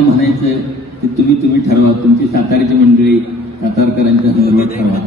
म्हणायचं ते तुम्ही तुम्ही ठरवा तुमची सातारीची मंडळी सातारकरांच्या संदर्भात ठरवा.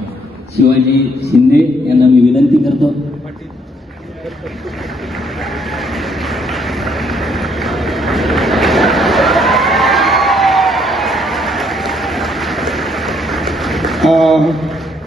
शिवाजी शिंदे यांना मी विनंती करतो.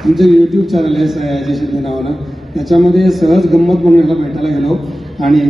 आमचं यूट्यूब चॅनल आहे सयाजी शिंदे नावानं. त्याच्यामध्ये सहज गंमत म्हणून याला भेटायला गेलो. आणि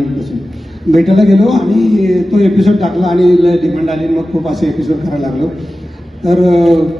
भेटायला गेलो आणि तो एपिसोड टाकला आणि डिमांड आली मग खूप असे एपिसोड करायला लागलो. तर अं,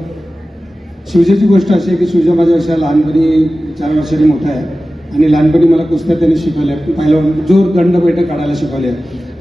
शिवजेची गोष्ट अशी आहे की शिवजा माझ्यापेक्षा लहानपणी चार वर्षांनी मोठा आहे. आणि लहानपणी मला कुस्त्या त्यांनी शिकवल्या. पहिलं जोर दंड बैठक काढायला शिकवल्या.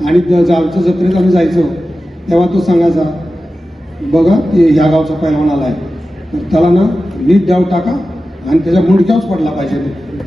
आणि गावच्या जत्रेत आम्ही जायचो. तेव्हा तो सांगायचा बघा ह्या गावचा पैलवान आला आहे. तर त्याला ना नीट डाव टाका आणि त्याच्या मुंडक्याच पडला पाहिजे.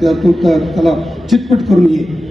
तर तू त्याला चिटपट करून ये.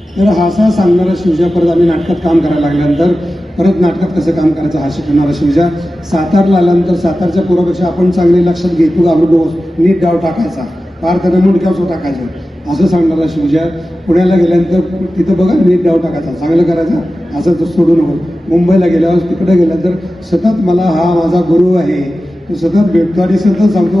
तर हा असा सांगणारा शिवजा परत आम्ही नाटकात काम करायला लागल्यानंतर परत नाटकात कसं काम करायचं हा शिकवणारा शिवजा. सातारला आल्यानंतर सातारच्या पूर्वापेक्षा आपण चांगले लक्षात घेतो तू घाबरू नीट डाव टाकायचा. पार त्यांना मुंडक्याच टाकायचं. असं सांगणारा शिवजा. पुण्याला गेल्यानंतर तिथं बघा नीट डाव टाकायचा. चांगलं करायचा. असं तर सोडू नको. मुंबईला गेल्यावर तिकडे गेल्यानंतर सतत मला हा माझा गुरु आहे. तो सतत भेटतो आणि सतत सांगतो.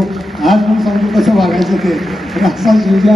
आज पण सांगतो कसं वागायचं ते. तर असा शिवजा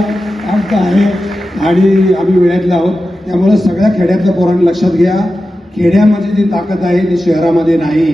आमचा आहे आणि आम्ही वेळातले आहोत. त्यामुळे सगळ्या खेड्यातल्या पोरांनी लक्षात घ्या खेड्यामध्ये जी ताकद आहे ती शहरामध्ये नाही.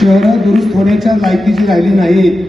शहरं दुरुस्त होण्याच्या लायकीची राहिली नाहीत.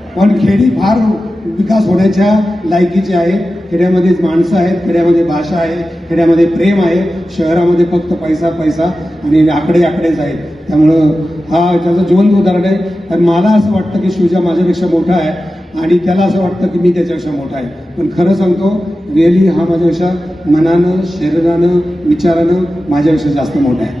पण खेडी फार विकास होण्याच्या लायकीची आहे खेड्यामध्येच माणसं आहेत खेड्यामध्ये भाषा आहे खेड्यामध्ये प्रेम आहे शहरामध्ये फक्त पैसा पैसा आणि आकडे आकडेच आहेत. त्यामुळं हा त्याचं जिवंत उदाहरण आहे तर मला असं वाटतं की शिवजा माझ्यापेक्षा मोठा आहे आणि त्याला असं वाटतं की मी त्याच्यापेक्षा मोठा आहे. पण खरं सांगतो रिअली हा माझ्यापेक्षा मनानं शरीरानं विचारानं माझ्यापेक्षा जास्त मोठा आहे.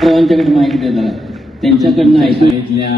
सर्वांच्याकडे माहिती देणार त्यांच्याकडनं ऐकू घेतल्या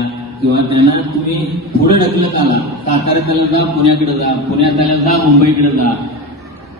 किंवा त्यांना तुम्ही पुढे ढकलत आला साताऱ्याला जा पुण्याकडे जा पुण्यात जा मुंबईकडे जा.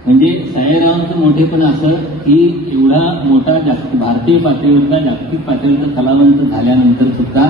म्हणजे साहेबरावांचं मोठेपण असं की एवढा मोठा जागतिक भारतीय पातळीवरचा जागतिक पातळीवरचा कलावंत झाल्यानंतर सुद्धा